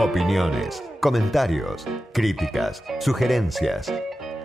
Opiniones, comentarios, críticas, sugerencias.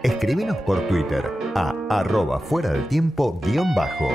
Escribinos por Twitter a arroba fuera del tiempo guion bajo.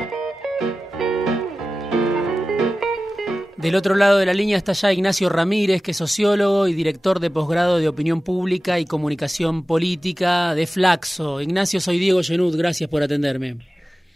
Del otro lado de la línea está ya Ignacio Ramírez, que es sociólogo y director de posgrado de Opinión Pública y Comunicación Política de Flaxo. Ignacio, soy Diego Genud, gracias por atenderme.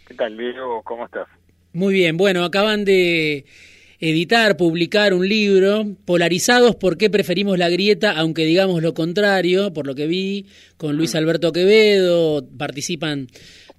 ¿Qué tal, Diego? ¿Cómo estás? Muy bien, bueno, acaban de editar, publicar un libro, Polarizados, ¿por qué preferimos la grieta, aunque digamos lo contrario? Por lo que vi, con Luis Alberto Quevedo, participan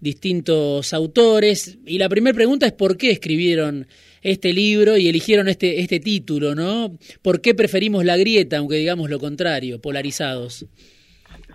distintos autores. Y la primera pregunta es por qué escribieron este libro y eligieron este, este título, ¿no? ¿Por qué preferimos la grieta, aunque digamos lo contrario, polarizados?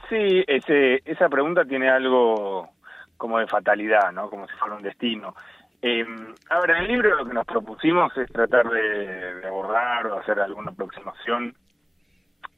Sí, ese, esa pregunta tiene algo como de fatalidad, ¿no? Como si fuera un destino. Eh, ahora, en el libro lo que nos propusimos es tratar de, abordar o hacer alguna aproximación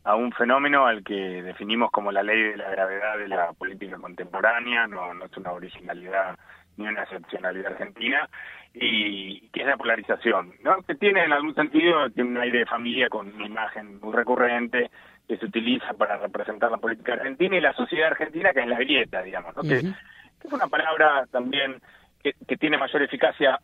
a un fenómeno al que definimos como la ley de la gravedad de la política contemporánea, no, no es una originalidad ni una excepcionalidad argentina, y que es la polarización, ¿no? que tiene en algún sentido tiene un aire de familia con una imagen muy recurrente que se utiliza para representar la política argentina y la sociedad argentina, que es la grieta, digamos, ¿no? que, es una palabra también que, tiene mayor eficacia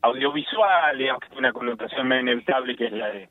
audiovisual, digamos, que tiene una connotación medio inevitable, que es la de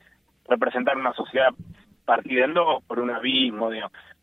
representar una sociedad partida en dos por un abismo.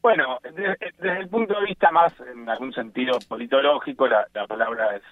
Bueno, desde, el punto de vista más, en algún sentido politológico, la palabra es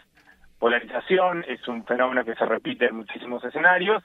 polarización es un fenómeno que se repite en muchísimos escenarios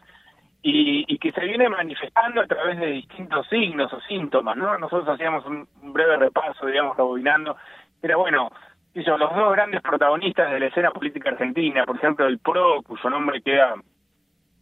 y, que se viene manifestando a través de distintos signos o síntomas, ¿no? Nosotros hacíamos un, breve repaso, digamos, rebobinando, pero bueno, los dos grandes protagonistas de la escena política argentina, por ejemplo, el PRO, cuyo nombre queda,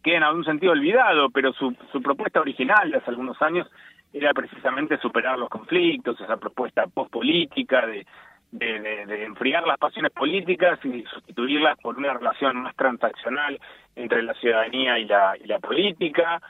queda en algún sentido olvidado, pero su, su propuesta original de hace algunos años era precisamente superar los conflictos, esa propuesta post-política de de, enfriar las pasiones políticas y sustituirlas por una relación más transaccional entre la ciudadanía y la, y la política.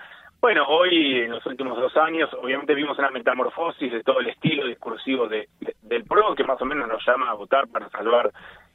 Bueno, hoy, en los últimos dos años, obviamente vimos una metamorfosis de todo el estilo discursivo de, del PRO, que más o menos nos llama a votar para salvar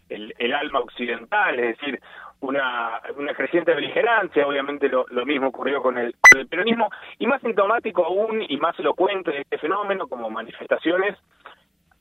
el, el alma occidental, es decir, una, una creciente beligerancia, obviamente lo, mismo ocurrió con el, con el peronismo, y más sintomático aún y más elocuente de este fenómeno como manifestaciones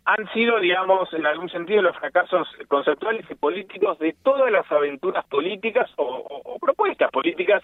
han sido, digamos, en algún sentido los fracasos conceptuales y políticos de todas las aventuras políticas o, propuestas políticas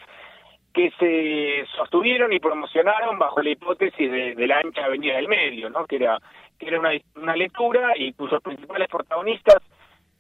que se sostuvieron y promocionaron bajo la hipótesis de, la ancha avenida del medio, ¿no? que era, que era una, una lectura y cuyos principales protagonistas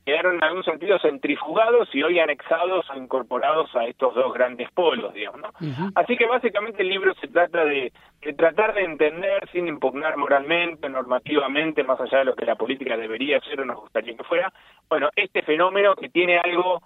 quedaron en algún sentido centrifugados y hoy anexados o incorporados a estos dos grandes polos, digamos. ¿no? Así que básicamente el libro se trata de, tratar de entender sin impugnar moralmente, normativamente, más allá de lo que la política debería ser o nos gustaría que fuera, bueno, este fenómeno que tiene algo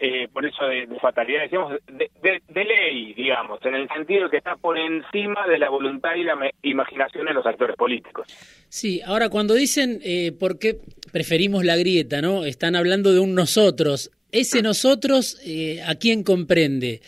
eh, por eso de, fatalidad, decíamos, de, ley, digamos, en el sentido que está por encima de la voluntad y la imaginación de los actores políticos. Sí, ahora cuando dicen eh, por qué preferimos la grieta, ¿no? Están hablando de un nosotros. Ese nosotros, eh, ¿a quién comprende?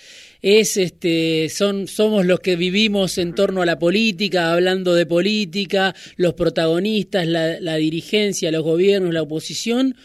es este son somos los que vivimos en torno a la política, hablando de política, los protagonistas, la, la dirigencia, los gobiernos, la oposición,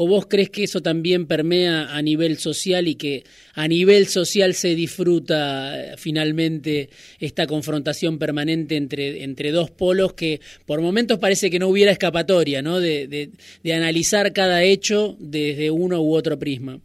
¿O vos crees que eso también permea a nivel social y que a nivel social se disfruta eh, finalmente esta confrontación permanente entre, entre dos polos que por momentos parece que no hubiera escapatoria, ¿no? De, de, analizar cada hecho desde uno u otro prisma.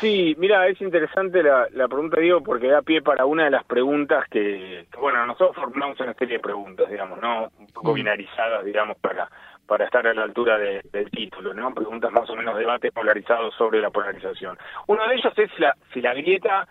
Sí, mira, es interesante la, la pregunta, Diego, porque da pie para una de las preguntas que, bueno, nosotros formulamos una serie de preguntas, digamos, ¿no? Un poco mm. binarizadas, digamos, para para estar a la altura del título, ¿no? Preguntas más o menos debates polarizados sobre la polarización. Uno de ellos es si la, si la grieta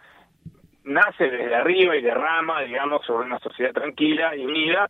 nace desde arriba y derrama, digamos, sobre una sociedad tranquila y unida,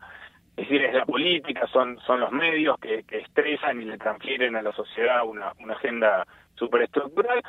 es decir, es la política, son, son los medios que, estresan y le transfieren a la sociedad una agenda superestructural,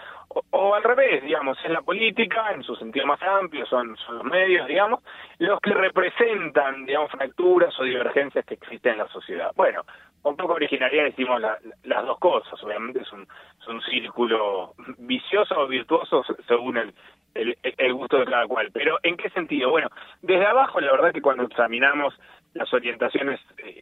o, al revés, digamos, es la política, en su sentido más amplio, son, son los medios, digamos, los que representan, digamos, fracturas o divergencias que existen en la sociedad. Bueno, un poco originaria decimos las dos cosas, obviamente es un, un círculo vicioso o virtuoso según el, el, el, gusto de cada cual. Pero ¿en qué sentido? Bueno, desde abajo la verdad que cuando examinamos las orientaciones eh,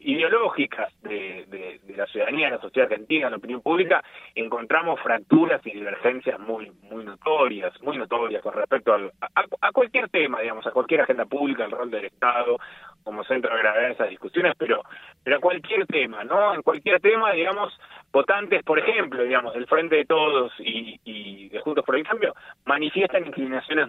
ideológicas de, la ciudadanía, de la sociedad argentina, de la opinión pública, encontramos fracturas y divergencias muy muy notorias, muy notorias con respecto a, cualquier tema, digamos, a cualquier agenda pública, el rol del Estado como centro de gravedad de esas discusiones, pero, pero a cualquier tema, ¿no? En cualquier tema, digamos, votantes, por ejemplo, digamos, del Frente de Todos y, y de Juntos por el Cambio, manifiestan inclinaciones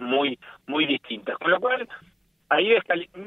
muy, muy distintas. Con lo cual, ahí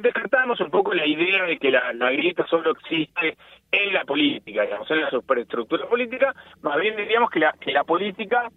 descartamos un poco la idea de que la, grieta solo existe en la política, digamos, en la superestructura política, más bien diríamos que la, que la política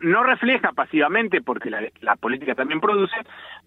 no refleja pasivamente, porque la, política también produce,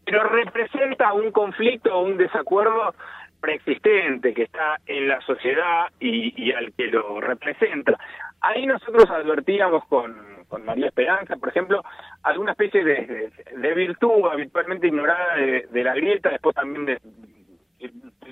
pero representa un conflicto o un desacuerdo preexistente que está en la sociedad y, al que lo representa. Ahí nosotros advertíamos con, con María Esperanza, por ejemplo, alguna especie de, virtud habitualmente ignorada de, de, la grieta, después también de,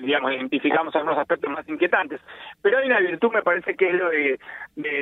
digamos, identificamos algunos aspectos más inquietantes. Pero hay una virtud, me parece que es lo de,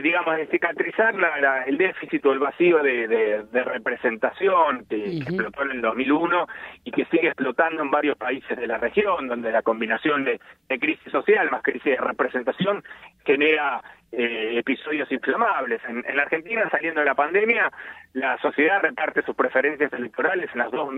digamos, de cicatrizar la, el déficit o el vacío de, representación que, explotó en el 2001 y que sigue explotando en varios países de la región, donde la combinación de, crisis social más crisis de representación genera eh, episodios inflamables. En, en, la Argentina, saliendo de la pandemia, la sociedad reparte sus preferencias electorales en las dos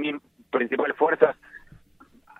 principales fuerzas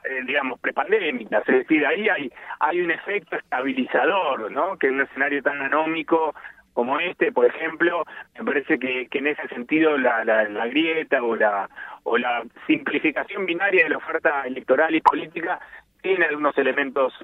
eh, digamos, prepandémicas, es decir, ahí hay, hay un efecto estabilizador, ¿no? Que en un escenario tan anómico como este, por ejemplo, me parece que, que en ese sentido la, la, la, grieta o la, o la simplificación binaria de la oferta electoral y política tiene algunos elementos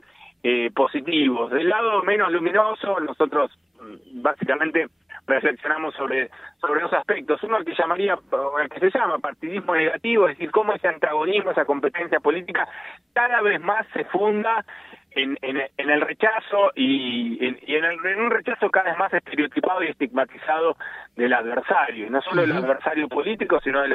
eh, positivos. Del lado menos luminoso, nosotros mm, básicamente reflexionamos sobre, sobre dos aspectos. Uno que llamaría, el que se llama partidismo negativo, es decir, cómo ese antagonismo, esa competencia política cada vez más se funda en, en, el rechazo y, en, y en, un rechazo cada vez más estereotipado y estigmatizado del adversario, y no solo del adversario político, sino del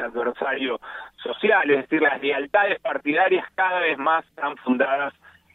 adversario social, es decir, las lealtades partidarias cada vez más están fundadas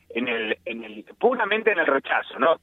en el, en el puramente en el rechazo, ¿no?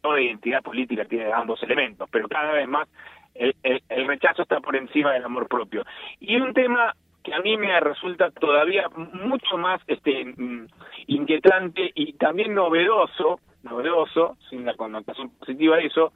Toda identidad política tiene ambos elementos, pero cada vez más el, rechazo está por encima del amor propio. Y un tema que a mí me resulta todavía mucho más este mm, inquietante y también novedoso, novedoso, sin la connotación positiva de eso,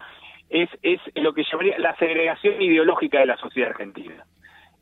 es, es lo que llamaría la segregación ideológica de la sociedad argentina.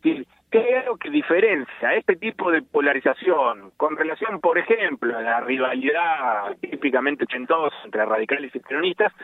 Es ¿Qué es lo que diferencia este tipo de polarización con relación, por ejemplo, a la rivalidad típicamente ochentosa entre radicales y peronistas?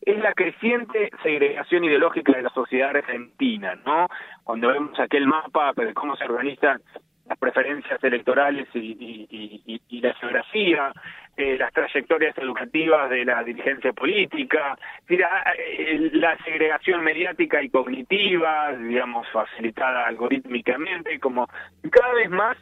Es la creciente segregación ideológica de la sociedad argentina, ¿no? Cuando vemos aquel mapa de cómo se organizan las preferencias electorales y, la geografía, eh, las trayectorias educativas de la dirigencia política, eh, la segregación mediática y cognitiva, digamos, facilitada algorítmicamente, como cada vez más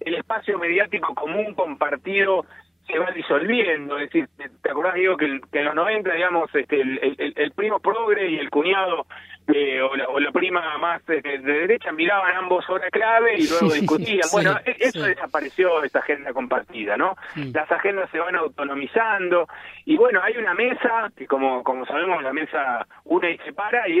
el espacio mediático común compartido se va disolviendo, es decir, ¿te acordás, Diego, que, en los 90, digamos, este, el, el primo progre y el cuñado eh, o, la, o, la, prima más de, derecha miraban ambos hora clave y luego discutían. bueno, e, eso desapareció, esta agenda compartida, ¿no? Las agendas se van autonomizando y bueno, hay una mesa que como, como sabemos la mesa une y separa y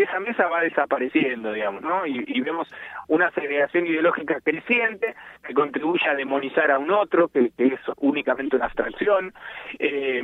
esa mesa va desapareciendo, digamos, ¿no? Y, y vemos una segregación ideológica creciente que contribuye a demonizar a un otro, que, que es únicamente una abstracción. Eh,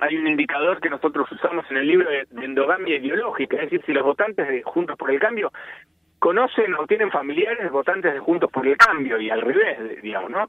hay un indicador que nosotros usamos en el libro de, de endogamia ideológica, es decir, si los votantes de Juntos por el Cambio conocen o tienen familiares votantes de Juntos por el Cambio y al revés, digamos, ¿no?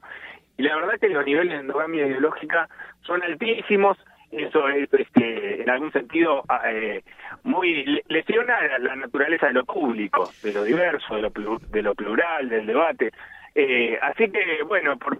Y la verdad que los niveles de endogamia ideológica son altísimos, eso es este, en algún sentido eh, muy lesiona la naturaleza de lo público, de lo diverso, de lo, de lo plural, del debate. Eh, así que, bueno, por,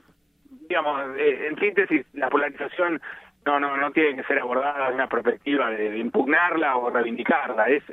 digamos, eh, en síntesis, la polarización no, no, no tiene que ser abordada desde una perspectiva de, impugnarla o reivindicarla. Es,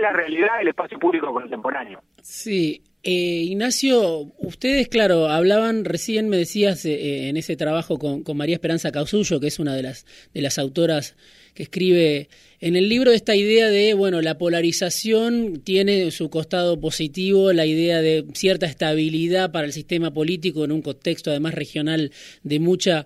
la realidad del espacio público contemporáneo. Sí. Eh, Ignacio, ustedes, claro, hablaban recién, me decías, eh, en ese trabajo con, con María Esperanza Causullo, que es una de las, de las autoras que escribe en el libro esta idea de, bueno, la polarización tiene su costado positivo, la idea de cierta estabilidad para el sistema político en un contexto además regional de mucha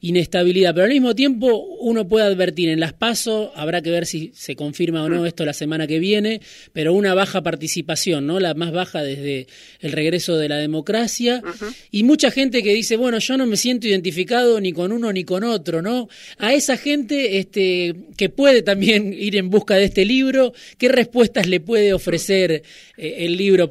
inestabilidad, pero al mismo tiempo uno puede advertir en las pasos, habrá que ver si se confirma o no esto la semana que viene, pero una baja participación, ¿no? La más baja desde el regreso de la democracia y mucha gente que dice, bueno, yo no me siento identificado ni con uno ni con otro, ¿no? A esa gente este que puede también ir en busca de este libro, ¿qué respuestas le puede ofrecer eh, el libro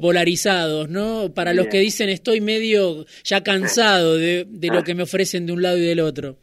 Polarizados, ¿no? Para los que dicen estoy medio ya cansado de, de lo que me ofrecen de un lado y del otro.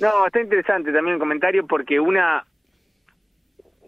No, está interesante también el comentario porque una,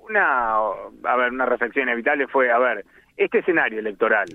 una, a ver, una reflexión inevitable fue, a ver, este escenario electoral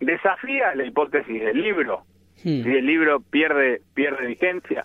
desafía la hipótesis del libro. Hmm. Si el libro pierde pierde vigencia,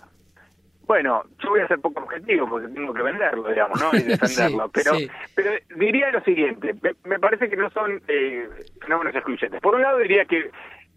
bueno, yo voy a ser poco objetivo porque tengo que venderlo, digamos, ¿no? Y defenderlo. pero, pero diría lo siguiente, me, parece que no son eh, fenómenos excluyentes. Por un lado diría que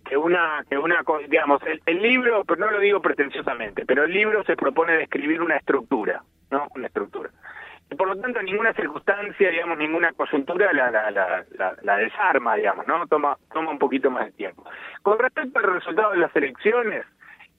que una, que una digamos, el, el, libro, pero no lo digo pretenciosamente, pero el libro se propone describir una estructura, ¿no? Una estructura. Y por lo tanto, ninguna circunstancia, digamos, ninguna coyuntura la, la, la, la, la desarma, digamos, ¿no? Toma, toma un poquito más de tiempo. Con respecto al resultado de las elecciones,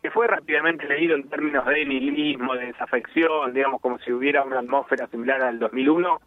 que fue rápidamente leído en términos de nihilismo, de desafección, digamos, como si hubiera una atmósfera similar al 2001,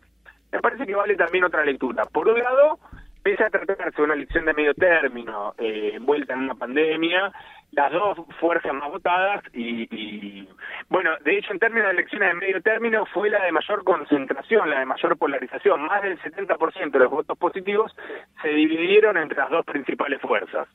me parece que vale también otra lectura. Por un lado, pese a tratarse de una elección de medio término, eh, envuelta en una pandemia, las dos fuerzas más votadas y, bueno, de hecho en términos de elecciones de medio término fue la de mayor concentración, la de mayor polarización, más del 70% de los votos positivos se dividieron entre las dos principales fuerzas.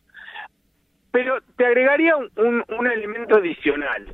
Pero te agregaría un, un, elemento adicional.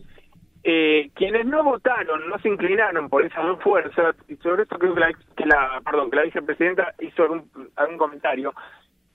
Eh, quienes no votaron, no se inclinaron por esas dos fuerzas, y sobre esto creo que la, que la perdón, que la vicepresidenta hizo algún, algún comentario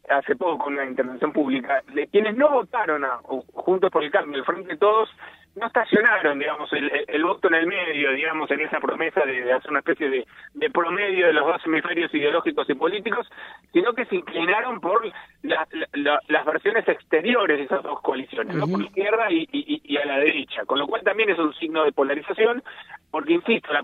hace poco con una intervención pública, de quienes no votaron a, Juntos por el Cambio, Frente de Todos, no estacionaron, digamos, el, el, voto en el medio, digamos, en esa promesa de, hacer una especie de, de, promedio de los dos hemisferios ideológicos y políticos, sino que se inclinaron por las versiones exteriores de esas dos coaliciones, ¿no? por la izquierda y, y, y, a la derecha, con lo cual también es un signo de polarización, porque, insisto, la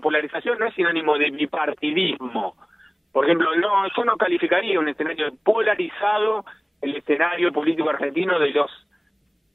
polarización no es sinónimo de bipartidismo. Por ejemplo, no, yo no calificaría un escenario polarizado el escenario político argentino de los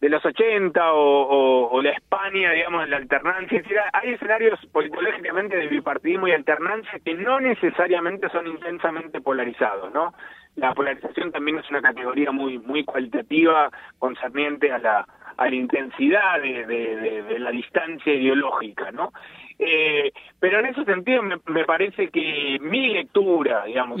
de los 80 o, la España, digamos, la alternancia. Es decir, hay escenarios politológicamente de bipartidismo y alternancia que no necesariamente son intensamente polarizados, ¿no? La polarización también es una categoría muy muy cualitativa concerniente a la a intensidad de, de la distancia ideológica, ¿no? Eh, pero en ese sentido me, parece que mi lectura, digamos,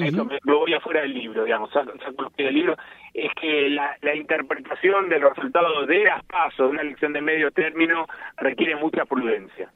eso me, voy afuera del libro, digamos, saco, del libro, es que la, la interpretación del resultado de las pasos de una elección de medio término requiere mucha prudencia.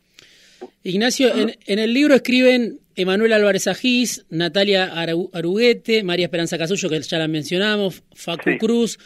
Ignacio, en, el libro escriben Emanuel Álvarez Agís, Natalia Aruguete, María Esperanza Casullo, que ya la mencionamos, Facu Cruz,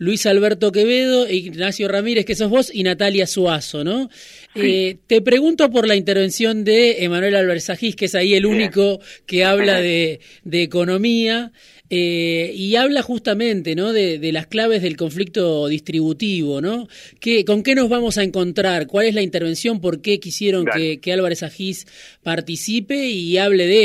Luis Alberto Quevedo, Ignacio Ramírez, que sos vos, y Natalia Suazo, ¿no? Eh, te pregunto por la intervención de Emanuel Álvarez Agís, que es ahí el único que habla de, de economía. Eh, y habla justamente ¿no? De, las claves del conflicto distributivo, ¿no? ¿Qué, ¿Con qué nos vamos a encontrar? ¿Cuál es la intervención? ¿Por qué quisieron que, que, Álvarez Agís participe y hable de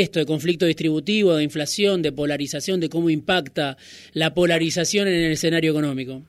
esto, de conflicto distributivo, de inflación, de polarización, de cómo impacta la polarización en el escenario económico?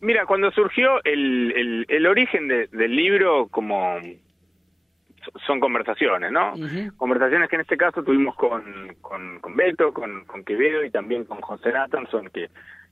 Mira, cuando surgió el, el, el origen del libro como son conversaciones, ¿no? Conversaciones que en este caso tuvimos con, con, con Beto, con, con Quevedo y también con José Nathanson, que,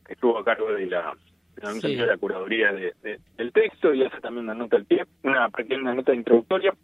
estuvo a cargo de la, de la, curaduría de, del texto y hace también una nota al pie, una pequeña nota introductoria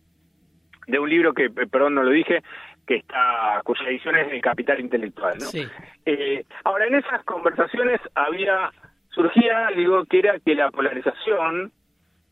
de un libro que, eh, perdón, no lo dije, que está, cuya edición es de Capital Intelectual, ¿no? Eh, ahora, en esas conversaciones había, surgía, digo, que era que la polarización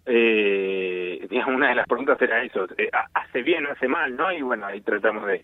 eh, una de las preguntas era eso, eh, ¿hace bien o hace mal? ¿no? Y bueno, ahí tratamos de,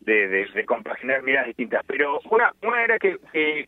de, de, compaginar miradas distintas. Pero una, una era que,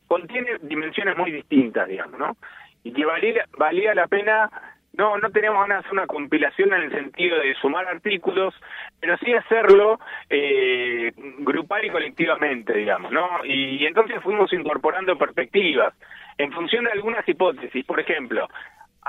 contiene dimensiones muy distintas, digamos, ¿no? Y que valía, valía la pena, no, no teníamos ganas de una compilación en el sentido de sumar artículos, pero sí hacerlo eh, grupal y colectivamente, digamos, ¿no? Y entonces fuimos incorporando perspectivas en función de algunas hipótesis. Por ejemplo,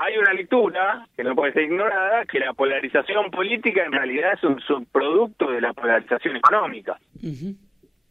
hay una lectura que no puede ser ignorada, que la polarización política en realidad es un subproducto de la polarización económica.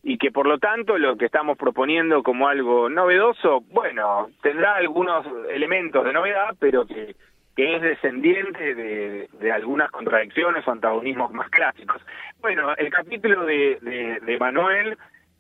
Y que por lo tanto lo que estamos proponiendo como algo novedoso, bueno, tendrá algunos elementos de novedad, pero que, que es descendiente de, de algunas contradicciones o antagonismos más clásicos. Bueno, el capítulo de, de, de Manuel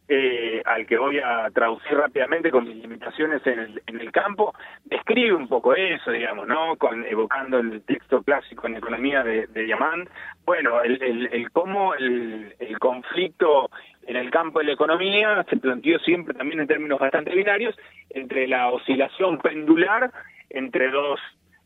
eh, al que voy a traducir rápidamente con mis limitaciones en el, en el campo, describe un poco eso, digamos, ¿no? Con, evocando el texto clásico en economía de, de Diamant. Bueno, el, cómo el conflicto en el campo de la economía se planteó siempre también en términos bastante binarios entre la oscilación pendular entre dos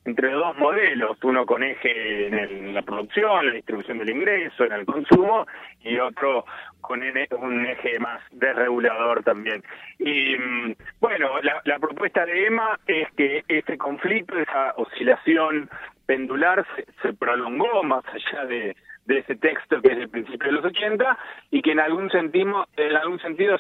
entre dos modelos, uno con eje en, la producción, la distribución del ingreso, en el consumo, y otro con un eje más desregulador también. Y mm, bueno, la, propuesta de Emma es que ese conflicto, esa oscilación pendular se, se prolongó más allá de, de ese texto que es del principio de los 80 y que en algún sentido, en algún sentido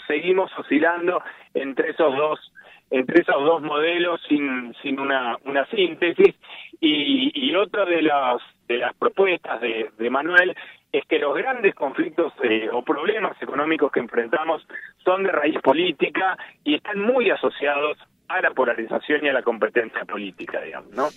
seguimos oscilando entre esos dos entre esos dos modelos sin, sin una, una síntesis y, y otra de las, de las propuestas de, de Manuel es que los grandes conflictos eh, o problemas económicos que enfrentamos son de raíz política y están muy asociados a la polarización y a la competencia política, digamos, ¿no?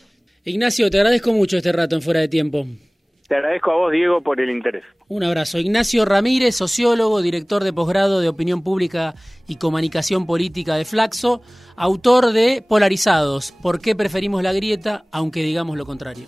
Ignacio, te agradezco mucho este rato en Fuera de Tiempo. Te agradezco a vos, Diego, por el interés. Un abrazo. Ignacio Ramírez, sociólogo, director de posgrado de Opinión Pública y Comunicación Política de Flaxo, autor de Polarizados, ¿por qué preferimos la grieta aunque digamos lo contrario?